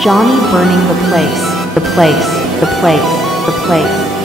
Johnny burning the place, the place, the place, the place.